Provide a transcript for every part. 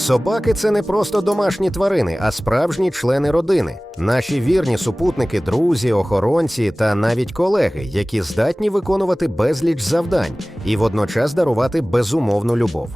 Собаки це не просто домашні тварини, а справжні члени родини, наші вірні супутники, друзі, охоронці та навіть колеги, які здатні виконувати безліч завдань і водночас дарувати безумовну любов.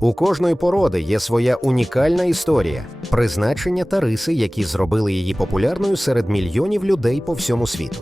У кожної породи є своя унікальна історія, призначення та риси, які зробили її популярною серед мільйонів людей по всьому світу.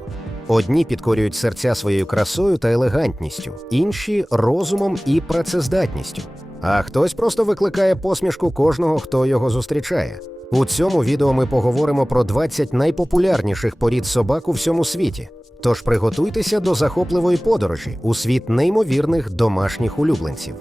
Одні підкорюють серця своєю красою та елегантністю, інші розумом і працездатністю. А хтось просто викликає посмішку кожного, хто його зустрічає. У цьому відео ми поговоримо про 20 найпопулярніших порід собак у всьому світі. Тож приготуйтеся до захопливої подорожі у світ неймовірних домашніх улюбленців.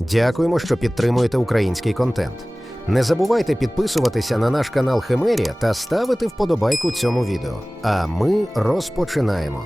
Дякуємо, що підтримуєте український контент. Не забувайте підписуватися на наш канал Химерія та ставити вподобайку цьому відео. А ми розпочинаємо.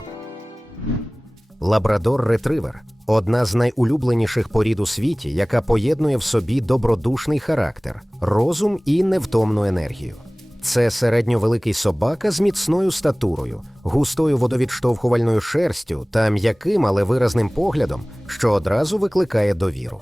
Лабрадор ретривер одна з найулюбленіших порід у світі, яка поєднує в собі добродушний характер, розум і невтомну енергію. Це середньовеликий собака з міцною статурою, густою водовідштовхувальною шерстю та м'яким, але виразним поглядом, що одразу викликає довіру.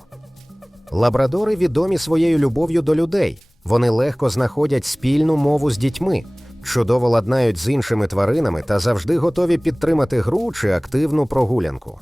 Лабрадори відомі своєю любов'ю до людей. Вони легко знаходять спільну мову з дітьми, чудово ладнають з іншими тваринами та завжди готові підтримати гру чи активну прогулянку.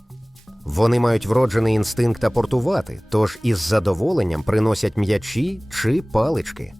Вони мають вроджений інстинкт апортувати, тож із задоволенням приносять м'ячі чи палички.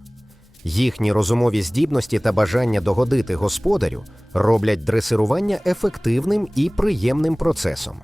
Їхні розумові здібності та бажання догодити господарю роблять дресирування ефективним і приємним процесом.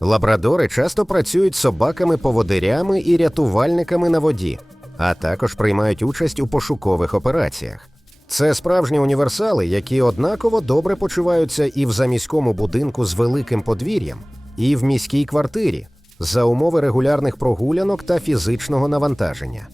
Лабрадори часто працюють собаками-поводирями і рятувальниками на воді, а також приймають участь у пошукових операціях. Це справжні універсали, які однаково добре почуваються і в заміському будинку з великим подвір'ям, і в міській квартирі за умови регулярних прогулянок та фізичного навантаження.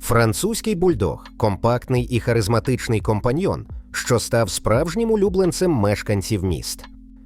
Французький бульдог компактний і харизматичний компаньйон, що став справжнім улюбленцем мешканців міст.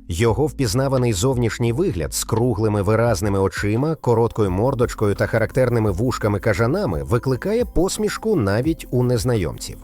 Його впізнаваний зовнішній вигляд з круглими виразними очима, короткою мордочкою та характерними вушками кажанами викликає посмішку навіть у незнайомців.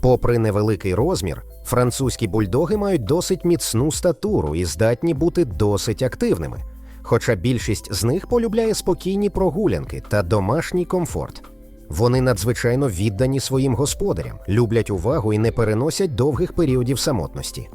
Попри невеликий розмір, французькі бульдоги мають досить міцну статуру і здатні бути досить активними, хоча більшість з них полюбляє спокійні прогулянки та домашній комфорт. Вони надзвичайно віддані своїм господарям, люблять увагу і не переносять довгих періодів самотності.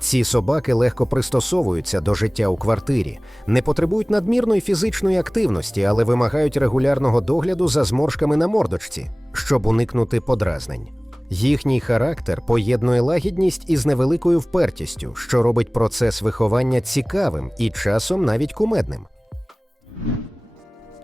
Ці собаки легко пристосовуються до життя у квартирі, не потребують надмірної фізичної активності, але вимагають регулярного догляду за зморшками на мордочці, щоб уникнути подразнень. Їхній характер поєднує лагідність із невеликою впертістю, що робить процес виховання цікавим і часом навіть кумедним.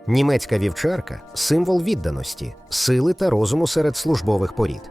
Німецька вівчарка символ відданості, сили та розуму серед службових порід.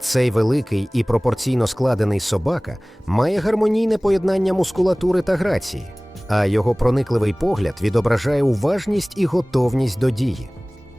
Цей великий і пропорційно складений собака має гармонійне поєднання мускулатури та грації, а його проникливий погляд відображає уважність і готовність до дії.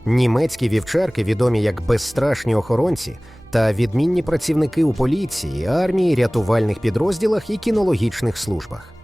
Німецькі вівчарки відомі як безстрашні охоронці та відмінні працівники у поліції, армії, рятувальних підрозділах і кінологічних службах.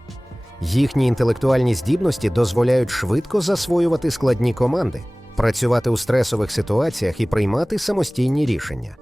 Їхні інтелектуальні здібності дозволяють швидко засвоювати складні команди, працювати у стресових ситуаціях і приймати самостійні рішення.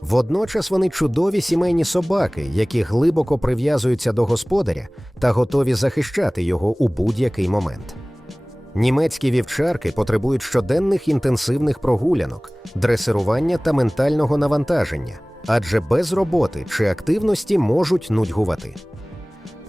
Водночас вони чудові сімейні собаки, які глибоко прив'язуються до господаря та готові захищати його у будь-який момент. Німецькі вівчарки потребують щоденних інтенсивних прогулянок, дресирування та ментального навантаження, адже без роботи чи активності можуть нудьгувати.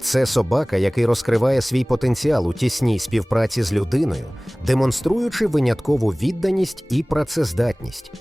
Це собака, який розкриває свій потенціал у тісній співпраці з людиною, демонструючи виняткову відданість і працездатність.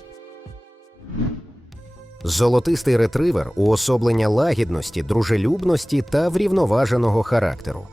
Золотистий ретривер уособлення лагідності, дружелюбності та врівноваженого характеру.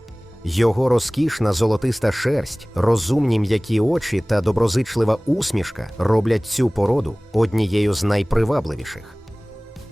Його розкішна золотиста шерсть, розумні м'які очі та доброзичлива усмішка роблять цю породу однією з найпривабливіших.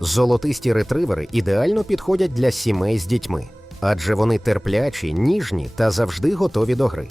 Золотисті ретривери ідеально підходять для сімей з дітьми, адже вони терплячі, ніжні та завжди готові до гри.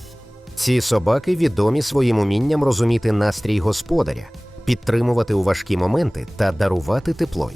Ці собаки відомі своїм умінням розуміти настрій господаря, підтримувати у важкі моменти та дарувати тепло.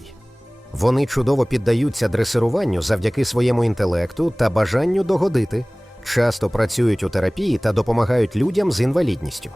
Вони чудово піддаються дресируванню завдяки своєму інтелекту та бажанню догодити, часто працюють у терапії та допомагають людям з інвалідністю.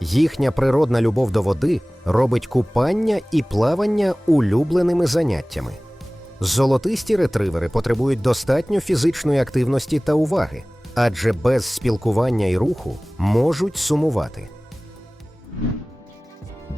Їхня природна любов до води робить купання і плавання улюбленими заняттями. Золотисті ретривери потребують достатньо фізичної активності та уваги, адже без спілкування і руху можуть сумувати.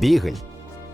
Бігель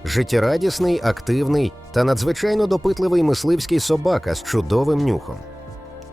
життєрадісний, активний та надзвичайно допитливий мисливський собака з чудовим нюхом.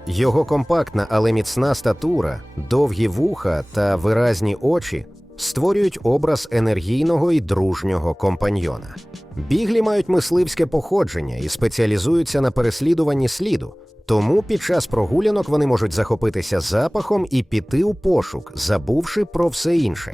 Його компактна, але міцна статура, довгі вуха та виразні очі створюють образ енергійного і дружнього компаньйона. Біглі мають мисливське походження і спеціалізуються на переслідуванні сліду, тому під час прогулянок вони можуть захопитися запахом і піти у пошук, забувши про все інше.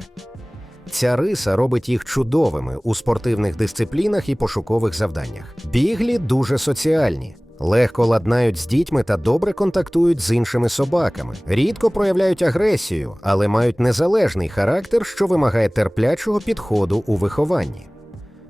Ця риса робить їх чудовими у спортивних дисциплінах і пошукових завданнях. Біглі дуже соціальні, легко ладнають з дітьми та добре контактують з іншими собаками, рідко проявляють агресію, але мають незалежний характер, що вимагає терплячого підходу у вихованні.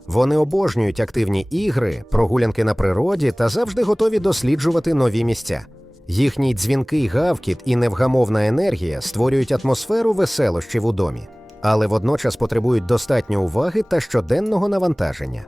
Вони обожнюють активні ігри, прогулянки на природі та завжди готові досліджувати нові місця. Їхній дзвінкий гавкіт і невгамовна енергія створюють атмосферу веселощів у домі, але водночас потребують достатньо уваги та щоденного навантаження.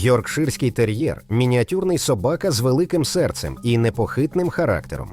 Йоркширський тер'єр мініатюрний собака з великим серцем і непохитним характером.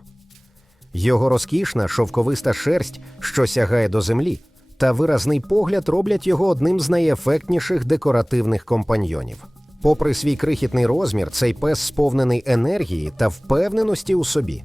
Його розкішна шовковиста шерсть, що сягає до землі, та виразний погляд роблять його одним з найефектніших декоративних компаньйонів. Попри свій крихітний розмір, цей пес сповнений енергії та впевненості у собі.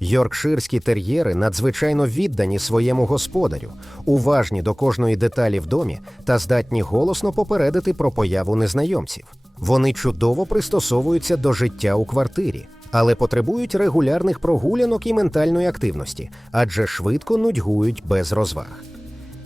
Йоркширські тер'єри надзвичайно віддані своєму господарю, уважні до кожної деталі в домі та здатні голосно попередити про появу незнайомців. Вони чудово пристосовуються до життя у квартирі, але потребують регулярних прогулянок і ментальної активності, адже швидко нудьгують без розваг.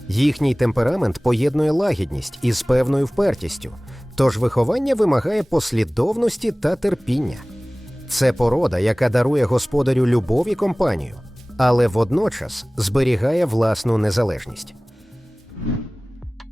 Їхній темперамент поєднує лагідність із певною впертістю, тож виховання вимагає послідовності та терпіння. Це порода, яка дарує господарю любов і компанію, але водночас зберігає власну незалежність.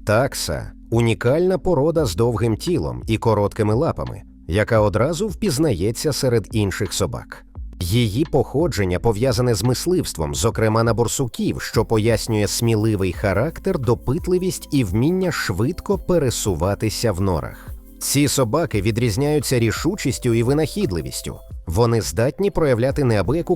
Такса унікальна порода з довгим тілом і короткими лапами, яка одразу впізнається серед інших собак. Її походження пов'язане з мисливством, зокрема на борсуків, що пояснює сміливий характер, допитливість і вміння швидко пересуватися в норах. Ці собаки відрізняються рішучістю і винахідливістю. Вони здатні проявляти неабияку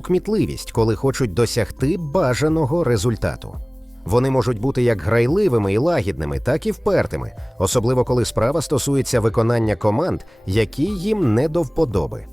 кмітливість, коли хочуть досягти бажаного результату. Вони можуть бути як грайливими і лагідними, так і впертими, особливо коли справа стосується виконання команд, які їм не до вподоби.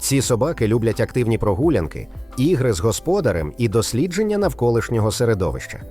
Ці собаки люблять активні прогулянки, ігри з господарем і дослідження навколишнього середовища.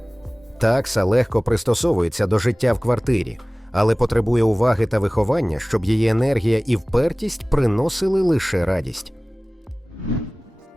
Такса легко пристосовується до життя в квартирі, але потребує уваги та виховання, щоб її енергія і впертість приносили лише радість.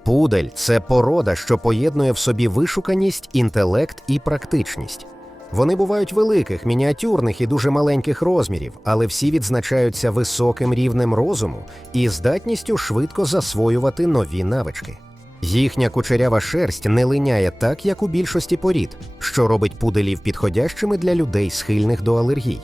Пудель це порода, що поєднує в собі вишуканість, інтелект і практичність. Вони бувають великих, мініатюрних і дуже маленьких розмірів, але всі відзначаються високим рівнем розуму і здатністю швидко засвоювати нові навички. Їхня кучерява шерсть не линяє так, як у більшості порід, що робить пуделів підходящими для людей, схильних до алергій.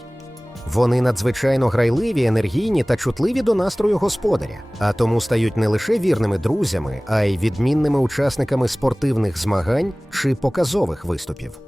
Вони надзвичайно грайливі, енергійні та чутливі до настрою господаря, а тому стають не лише вірними друзями, а й відмінними учасниками спортивних змагань чи показових виступів.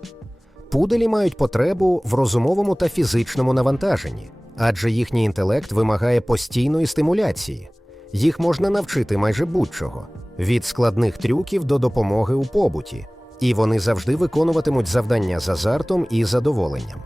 Пуделі мають потребу в розумовому та фізичному навантаженні, адже їхній інтелект вимагає постійної стимуляції. Їх можна навчити майже будь-чого від складних трюків до допомоги у побуті, і вони завжди виконуватимуть завдання з азартом і задоволенням.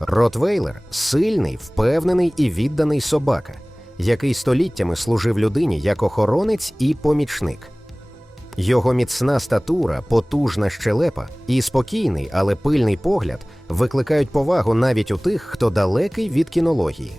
Ротвейлер сильний, впевнений і відданий собака, який століттями служив людині як охоронець і помічник. Його міцна статура, потужна щелепа і спокійний, але пильний погляд викликають повагу навіть у тих, хто далекий від кінології.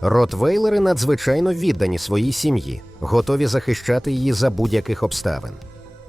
Ротвейлери надзвичайно віддані своїй сім'ї, готові захищати її за будь-яких обставин.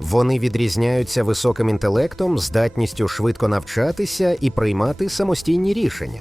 Вони відрізняються високим інтелектом, здатністю швидко навчатися і приймати самостійні рішення.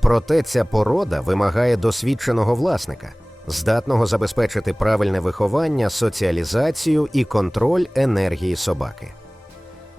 Проте ця порода вимагає досвідченого власника, здатного забезпечити правильне виховання, соціалізацію і контроль енергії собаки.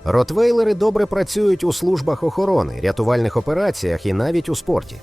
Ротвейлери добре працюють у службах охорони, рятувальних операціях і навіть у спорті.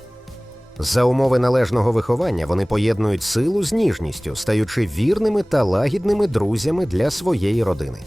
За умови належного виховання вони поєднують силу з ніжністю, стаючи вірними та лагідними друзями для своєї родини.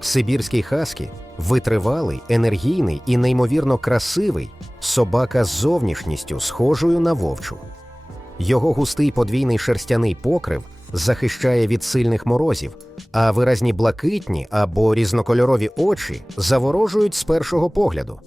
Сибірський хаскі витривалий, енергійний і неймовірно красивий собака з зовнішністю, схожою на вовчу. Його густий подвійний шерстяний покрив захищає від сильних морозів, а виразні блакитні або різнокольорові очі заворожують з першого погляду.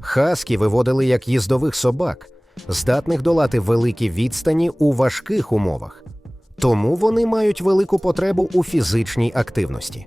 Хаскі виводили як їздових собак, здатних долати великі відстані у важких умовах. Тому вони мають велику потребу у фізичній активності.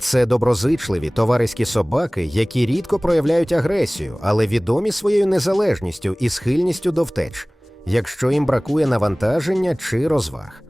Це доброзичливі товариські собаки, які рідко проявляють агресію, але відомі своєю незалежністю і схильністю до втеч, якщо їм бракує навантаження чи розваг.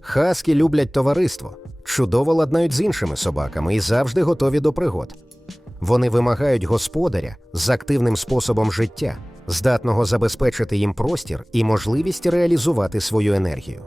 Хаскі люблять товариство, чудово ладнають з іншими собаками і завжди готові до пригод. Вони вимагають господаря з активним способом життя, здатного забезпечити їм простір і можливість реалізувати свою енергію.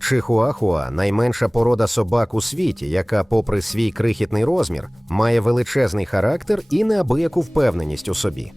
Чихуахуа найменша порода собак у світі, яка, попри свій крихітний розмір, має величезний характер і неабияку впевненість у собі.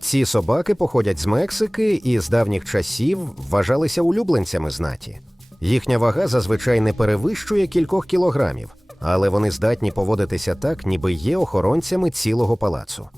Ці собаки походять з Мексики і з давніх часів вважалися улюбленцями знаті. Їхня вага зазвичай не перевищує кількох кілограмів, але вони здатні поводитися так, ніби є охоронцями цілого палацу.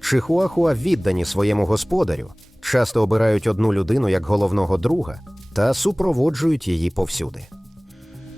Чихуахуа віддані своєму господарю, часто обирають одну людину як головного друга та супроводжують її повсюди.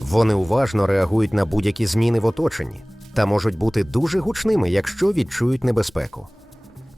Вони уважно реагують на будь-які зміни в оточенні та можуть бути дуже гучними, якщо відчують небезпеку.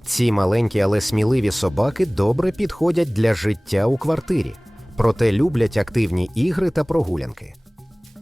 Ці маленькі, але сміливі собаки добре підходять для життя у квартирі, проте люблять активні ігри та прогулянки.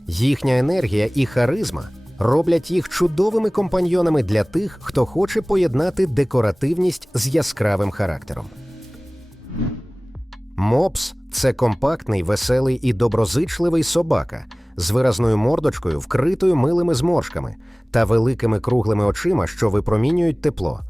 Їхня енергія і харизма роблять їх чудовими компаньйонами для тих, хто хоче поєднати декоративність з яскравим характером. Мопс це компактний, веселий і доброзичливий собака з виразною мордочкою, вкритою милими зморшками та великими круглими очима, що випромінюють тепло.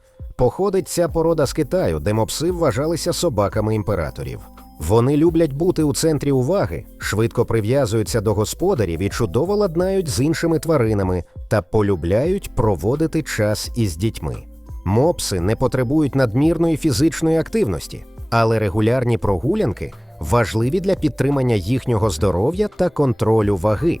Походить ця порода з Китаю, де мопси вважалися собаками імператорів. Вони люблять бути у центрі уваги, швидко прив'язуються до господарів і чудово ладнають з іншими тваринами та полюбляють проводити час із дітьми. Мопси не потребують надмірної фізичної активності, але регулярні прогулянки важливі для підтримання їхнього здоров'я та контролю ваги.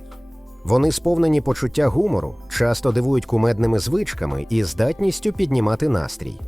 Вони сповнені почуття гумору, часто дивують кумедними звичками і здатністю піднімати настрій.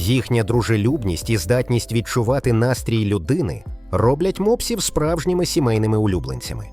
Їхня дружелюбність і здатність відчувати настрій людини роблять мопсів справжніми сімейними улюбленцями.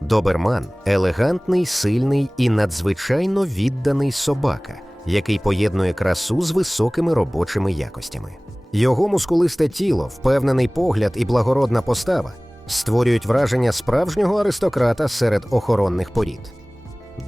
Доберман елегантний, сильний і надзвичайно відданий собака, який поєднує красу з високими робочими якостями. Його мускулисте тіло, впевнений погляд і благородна постава створюють враження справжнього аристократа серед охоронних порід.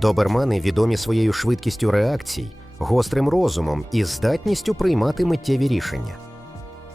Добермани відомі своєю швидкістю реакцій, гострим розумом і здатністю приймати миттєві рішення.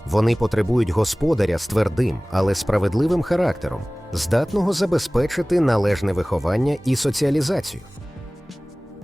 Вони потребують господаря з твердим, але справедливим характером, здатного забезпечити належне виховання і соціалізацію.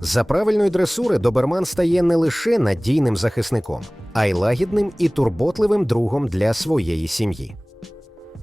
За правильної дресури доберман стає не лише надійним захисником, а й лагідним і турботливим другом для своєї сім'ї.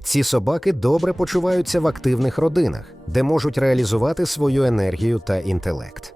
Ці собаки добре почуваються в активних родинах, де можуть реалізувати свою енергію та інтелект.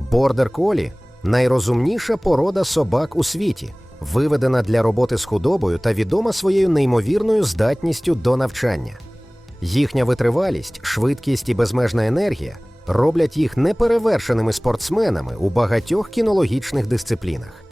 Бордер колі найрозумніша порода собак у світі, виведена для роботи з худобою та відома своєю неймовірною здатністю до навчання. Їхня витривалість, швидкість і безмежна енергія роблять їх неперевершеними спортсменами у багатьох кінологічних дисциплінах.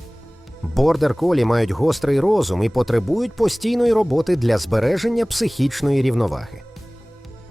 Бордер колі мають гострий розум і потребують постійної роботи для збереження психічної рівноваги.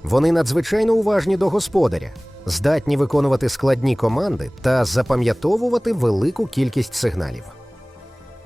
Вони надзвичайно уважні до господаря, здатні виконувати складні команди та запам'ятовувати велику кількість сигналів.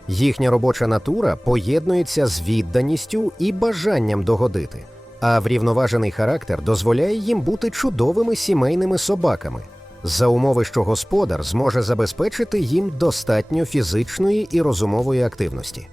Їхня робоча натура поєднується з відданістю і бажанням догодити, а врівноважений характер дозволяє їм бути чудовими сімейними собаками, за умови, що господар зможе забезпечити їм достатньо фізичної і розумової активності.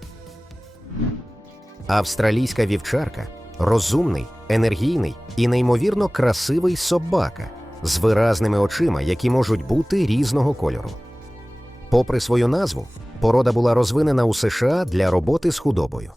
Австралійська вівчарка розумний, енергійний і неймовірно красивий собака з виразними очима, які можуть бути різного кольору. Попри свою назву, порода була розвинена у США для роботи з худобою.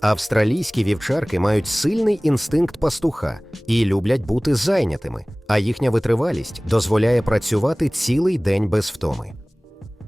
Австралійські вівчарки мають сильний інстинкт пастуха і люблять бути зайнятими, а їхня витривалість дозволяє працювати цілий день без втоми.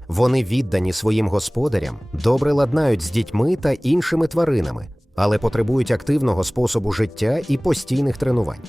Вони віддані своїм господарям, добре ладнають з дітьми та іншими тваринами, але потребують активного способу життя і постійних тренувань.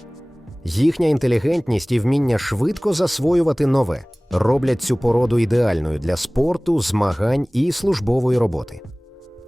Їхня інтелігентність і вміння швидко засвоювати нове роблять цю породу ідеальною для спорту, змагань і службової роботи.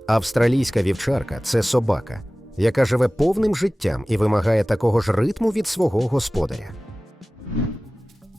Австралійська вівчарка це собака, яка живе повним життям і вимагає такого ж ритму від свого господаря.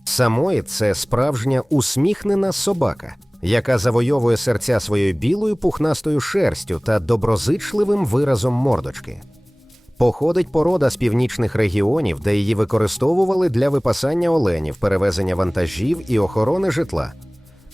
Самоїд – це справжня усміхнена собака, яка завойовує серця своєю білою пухнастою шерстю та доброзичливим виразом мордочки. Походить порода з північних регіонів, де її використовували для випасання оленів, перевезення вантажів і охорони житла.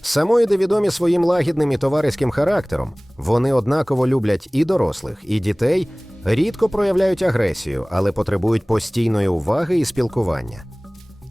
Самоїди відомі своїм лагідним і товариським характером. Вони однаково люблять і дорослих, і дітей, рідко проявляють агресію, але потребують постійної уваги і спілкування.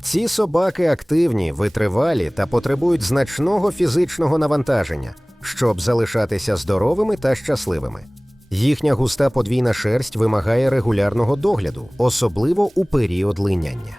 Ці собаки активні, витривалі та потребують значного фізичного навантаження, щоб залишатися здоровими та щасливими. Їхня густа подвійна шерсть вимагає регулярного догляду, особливо у період линяння.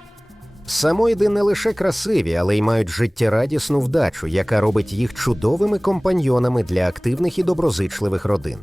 Самоїди не лише красиві, але й мають життєрадісну вдачу, яка робить їх чудовими компаньйонами для активних і доброзичливих родин.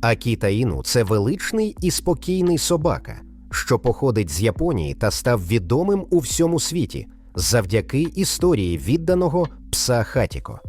Акіта Іну це величний і спокійний собака, що походить з Японії та став відомим у всьому світі завдяки історії відданого пса Хатіко.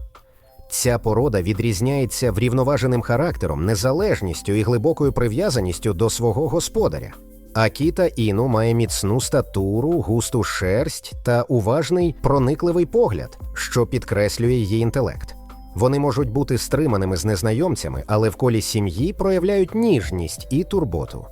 Ця порода відрізняється врівноваженим характером, незалежністю і глибокою прив'язаністю до свого господаря. Акіта Іну має міцну статуру, густу шерсть та уважний проникливий погляд, що підкреслює її інтелект. Вони можуть бути стриманими з незнайомцями, але в колі сім'ї проявляють ніжність і турботу.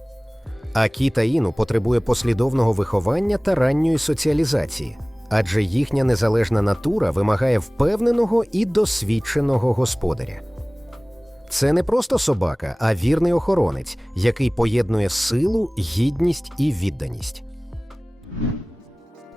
Акіта Іну потребує послідовного виховання та ранньої соціалізації, адже їхня незалежна натура вимагає впевненого і досвідченого господаря. Це не просто собака, а вірний охоронець, який поєднує силу, гідність і відданість.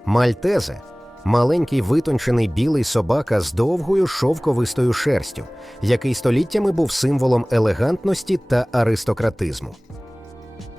Мальтезе маленький витончений білий собака з довгою шовковистою шерстю, який століттями був символом елегантності та аристократизму.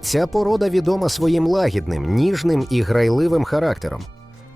Ця порода відома своїм лагідним, ніжним і грайливим характером,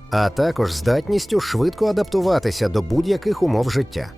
а також здатністю швидко адаптуватися до будь-яких умов життя.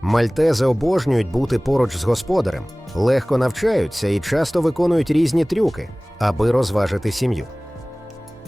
Мальтези обожнюють бути поруч з господарем, легко навчаються і часто виконують різні трюки, аби розважити сім'ю.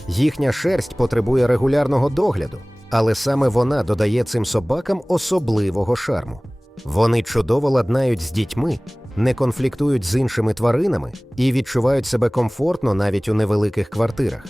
Їхня шерсть потребує регулярного догляду, але саме вона додає цим собакам особливого шарму. Вони чудово ладнають з дітьми, не конфліктують з іншими тваринами і відчувають себе комфортно навіть у невеликих квартирах.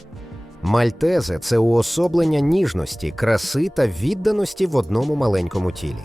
Мальтези це уособлення ніжності, краси та відданості в одному маленькому тілі.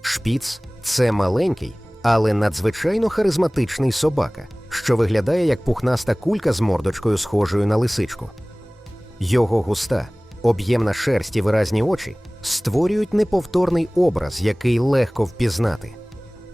Шпіц це маленький, але надзвичайно харизматичний собака, що виглядає як пухнаста кулька з мордочкою, схожою на лисичку. Його густа, об'ємна шерсть і виразні очі створюють неповторний образ, який легко впізнати.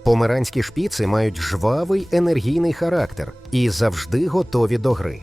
Померанські шпіци мають жвавий енергійний характер і завжди готові до гри.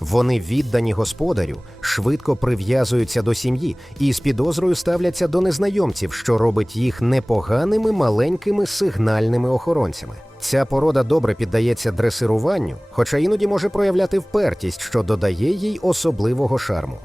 Вони віддані господарю, швидко прив'язуються до сім'ї і з підозрою ставляться до незнайомців, що робить їх непоганими маленькими сигнальними охоронцями. Ця порода добре піддається дресируванню, хоча іноді може проявляти впертість, що додає їй особливого шарму.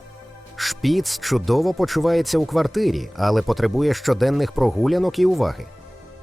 Шпіц чудово почувається у квартирі, але потребує щоденних прогулянок і уваги.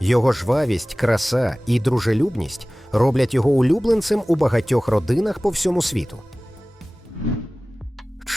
Його жвавість, краса і дружелюбність роблять його улюбленцем у багатьох родинах по всьому світу.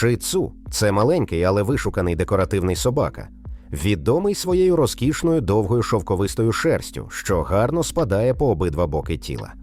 Шицу це маленький, але вишуканий декоративний собака, відомий своєю розкішною довгою шовковистою шерстю, що гарно спадає по обидва боки тіла.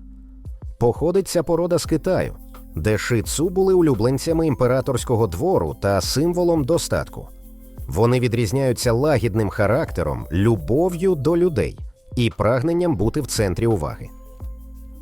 Походить ця порода з Китаю, де шицу були улюбленцями імператорського двору та символом достатку. Вони відрізняються лагідним характером, любов'ю до людей і прагненням бути в центрі уваги.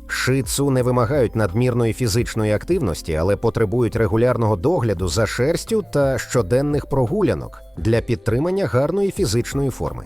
Шицу не вимагають надмірної фізичної активності, але потребують регулярного догляду за шерстю та щоденних прогулянок для підтримання гарної фізичної форми.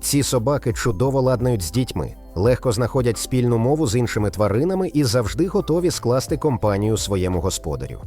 Ці собаки чудово ладнають з дітьми, легко знаходять спільну мову з іншими тваринами і завжди готові скласти компанію своєму господарю.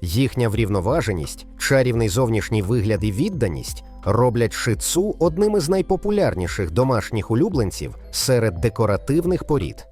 Їхня врівноваженість, чарівний зовнішній вигляд і відданість роблять шицу одним із найпопулярніших домашніх улюбленців серед декоративних порід.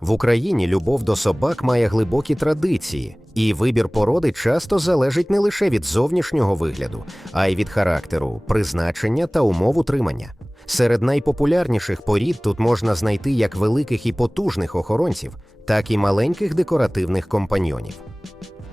В Україні любов до собак має глибокі традиції, і вибір породи часто залежить не лише від зовнішнього вигляду, а й від характеру, призначення та умов утримання. Серед найпопулярніших порід тут можна знайти як великих і потужних охоронців, так і маленьких декоративних компаньйонів.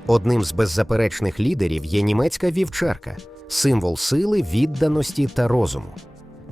Одним з беззаперечних лідерів є німецька вівчарка, символ сили, відданості та розуму.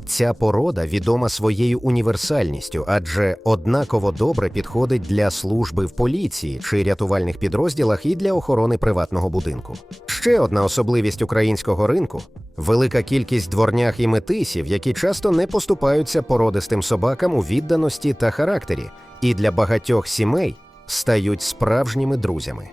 Ця порода відома своєю універсальністю, адже однаково добре підходить для служби в поліції чи рятувальних підрозділах і для охорони приватного будинку. Ще одна особливість українського ринку велика кількість дворнях і метисів, які часто не поступаються породистим собакам у відданості та характері, і для багатьох сімей стають справжніми друзями.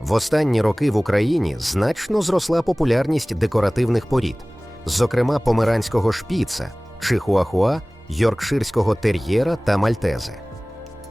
В останні роки в Україні значно зросла популярність декоративних порід, зокрема померанського шпіца, чихуахуа, йоркширського тер'єра та мальтези.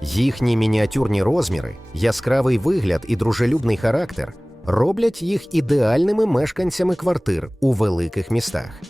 Їхні мініатюрні розміри, яскравий вигляд і дружелюбний характер роблять їх ідеальними мешканцями квартир у великих містах.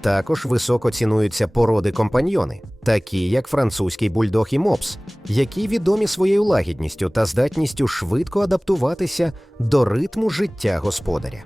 Також високо цінуються породи компаньйони, такі як французький бульдог і мопс, які відомі своєю лагідністю та здатністю швидко адаптуватися до ритму життя господаря.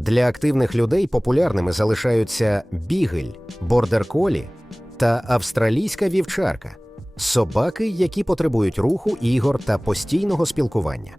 Для активних людей популярними залишаються бігель, бордер-колі та австралійська вівчарка собаки, які потребують руху, ігор та постійного спілкування.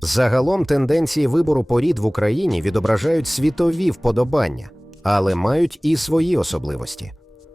Загалом тенденції вибору порід в Україні відображають світові вподобання, але мають і свої особливості.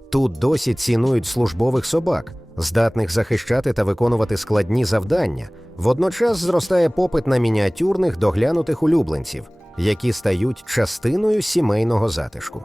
Тут досі цінують службових собак, здатних захищати та виконувати складні завдання. Водночас зростає попит на мініатюрних доглянутих улюбленців, які стають частиною сімейного затишку.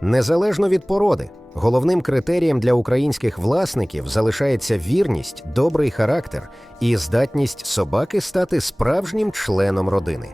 Незалежно від породи, головним критерієм для українських власників залишається вірність, добрий характер і здатність собаки стати справжнім членом родини.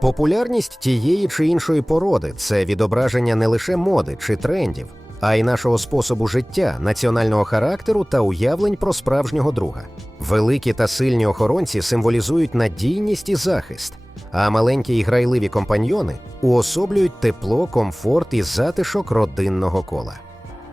Популярність тієї чи іншої породи це відображення не лише моди чи трендів, а й нашого способу життя, національного характеру та уявлень про справжнього друга. Великі та сильні охоронці символізують надійність і захист, а маленькі і грайливі компаньйони уособлюють тепло, комфорт і затишок родинного кола.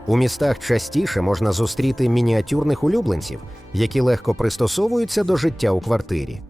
У містах частіше можна зустріти мініатюрних улюбленців, які легко пристосовуються до життя у квартирі.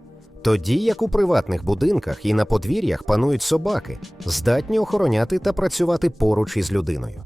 Тоді як у приватних будинках і на подвір'ях панують собаки, здатні охороняти та працювати поруч із людиною.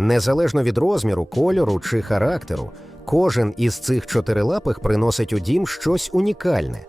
Незалежно від розміру, кольору чи характеру, кожен із цих чотирилапих приносить у дім щось унікальне,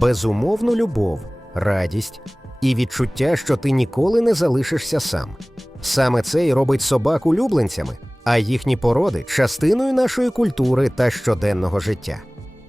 безумовну любов, радість і відчуття, що ти ніколи не залишишся сам. Саме це й робить собак улюбленцями, а їхні породи частиною нашої культури та щоденного життя.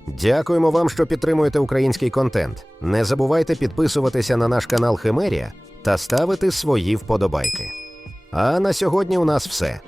Дякуємо вам, що підтримуєте український контент. Не забувайте підписуватися на наш канал Химерія та ставити свої вподобайки. А на сьогодні у нас все.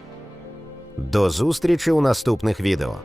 До зустрічі у наступних відео.